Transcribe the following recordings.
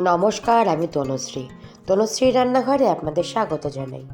নমস্কার, আমি তনুশ্রী। তনুশ্রী রান্নাঘরে আপনাদের স্বাগত জানাই।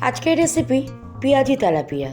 আজকের রেসিপি পেঁয়াজি তেলাপিয়া।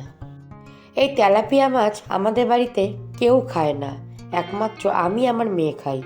এই তেলাপিয়া মাছ আমাদের বাড়িতে কেউ খায় না, একমাত্র আমি আমার মেয়ে খাই।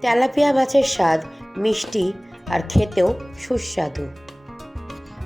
তেলাপিয়া মাছের স্বাদ মিষ্টি আর খেতেও সুস্বাদু।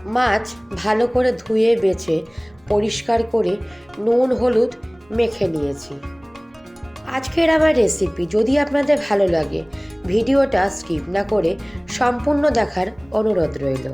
মাছ ভালো করে ধুয়ে, বেছে, পরিষ্কার করে নুন, হলুদ মেখে নিয়েছি। আজকের আমার রেসিপি যদি আপনাদের ভালো লাগে ভিডিওটা স্কিপ না করে সম্পূর্ণ দেখার অনুরোধ রইল।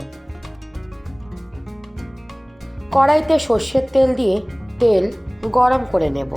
কড়াইতে সর্ষের তেল দিয়ে তেল গরম করে নেব।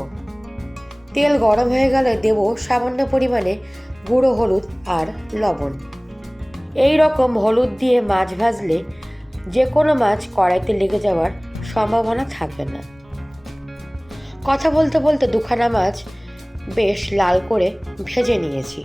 তেল গরম হয়ে গেলে দেব সামান্য পরিমাণে গুঁড়ো হলুদ আর লবণ। এই রকম হলুদ দিয়ে মাছ ভাজলে যে কোনো মাছ কড়াইতে লেগে যাওয়ার সম্ভাবনা থাকবে না। কথা বলতে বলতে দুখানা মাছ বেশ লাল করে ভেজে নিয়েছি।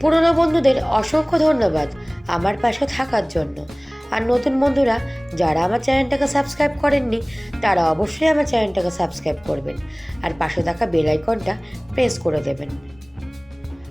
পুরনো বন্ধুদের অসংখ্য ধন্যবাদ আমার পাশে থাকার জন্য। আর নতুন বন্ধুরা, যারা আমার চ্যানেলটাকে সাবস্ক্রাইব করেননি, তারা অবশ্যই আমার চ্যানেলটাকে সাবস্ক্রাইব করবেন। আর পাশে থাকা বেল আইকনটা প্রেস করে দেবেন।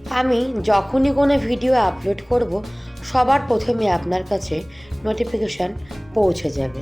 আমি যখনই কোনো ভিডিও আপলোড করব, সবার প্রথমে আপনার কাছে নোটিফিকেশান পৌঁছে যাবে।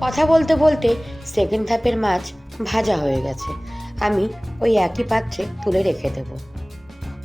কথা বলতে বলতে সেকেন্ড ধাপের মাছ ভাজা হয়ে গেছে। আমি ওই একই পাত্রে তুলে রেখে দেব।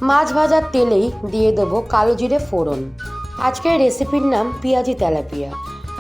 মাছ ভাজার তেলেই দিয়ে দেব কালো জিরে ফোড়ন। আজকের রেসিপির নাম পেঁয়াজি তেলাপিয়া।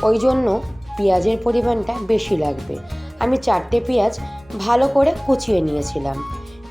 ওই জন্য পেঁয়াজের পরিমাণটা বেশি লাগবে। আমি চারটে পেঁয়াজ ভালো করে কুচিয়ে নিয়েছিলাম।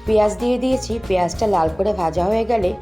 পেঁয়াজ দিয়ে দিয়েছি, পেঁয়াজটা লাল করে ভাজা হয়ে গেলে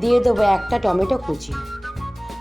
দিয়ে দেবো একটা টমেটো কুচি।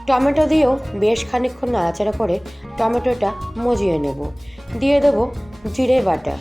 টমেটো দিয়েও বেশ খানিকক্ষণ নাড়াচাড়া করে টমেটোটা মজিয়ে নেব। দিয়ে দেবো জিরে বাটা।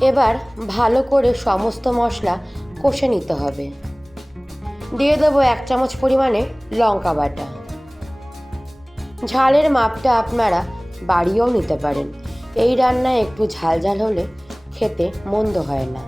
এবার ভালো করে সমস্ত মশলা কষে নিতে হবে। দিয়ে দেবো এক চামচ পরিমাণে লঙ্কা বাটা। ঝালের মাপটা আপনারা বাড়িয়েও নিতে পারেন। এই রান্নায় একটু ঝাল ঝাল হলে খেতে মন্দ হয় না।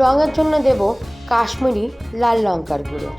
রঙের জন্য দেব কাশ্মীরি লাল লঙ্কার গুঁড়ো।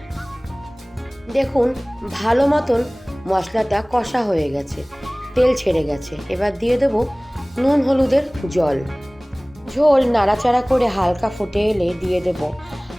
দেখুন, ভালো মতন মশলাটা কষা হয়ে গেছে, তেল ছেড়ে গেছে। এবার দিয়ে দেব নুন হলুদের জল। ঝোল নাড়াচাড়া করে হালকা ফুটে এলে দিয়ে দেব।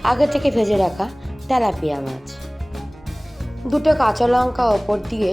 আগে থেকে ভেজে রাখা তেলাপিয়া মাছ। দুটো কাঁচা লঙ্কা ওপর দিয়ে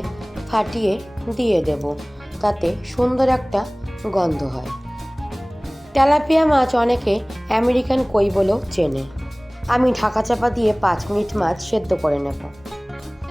ফাটিয়ে দিয়ে দেব, তাতে সুন্দর একটা গন্ধ হয়। তেলাপিয়া মাছ অনেকে আমেরিকান কই বলেও চেনে। আমি ঢাকা চাপা দিয়ে পাঁচ মিনিট মাছ সেদ্ধ করে নেব।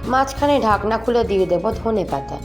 মাঝখানে ঢাকনা খুলে দিয়ে দেব ধনে পাতা।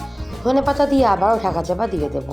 ধনে পাতা দিয়ে আবারও ঢাকা চাপা দিয়ে দেব।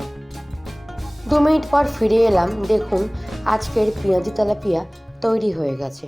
দু মিনিট পর ফিরে এলাম, দেখুন আজকের পেঁয়াজি তেলাপিয়া তৈরি হয়ে গেছে।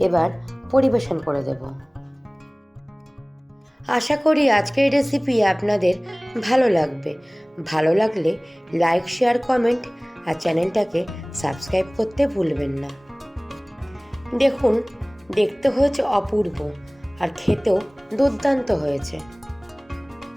এবার পরিবেশন করে দেব। আশা করি আজকের রেসিপি আপনাদের ভালো লাগবে। ভালো লাগলে লাইক শেয়ার কমেন্ট আর চ্যানেলটাকে সাবস্ক্রাইব করতে ভুলবেন না। দেখুন, দেখতে হয়েছে অপূর্ব আর খেতেও দুর্দান্ত হয়েছে।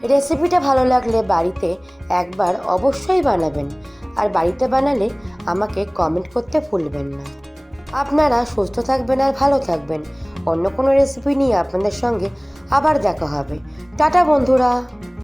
রেসিপিটা ভালো লাগলে বাড়িতে একবার অবশ্যই বানাবেন। আর বাড়িতে বানালে আমাকে কমেন্ট করতে ভুলবেন না। আপনারা সুস্থ থাকবেন আর ভালো থাকবেন। অন্য কোনো রেসিপি নিয়ে আপনাদের সঙ্গে আবার দেখা হবে। টাটা বন্ধুরা!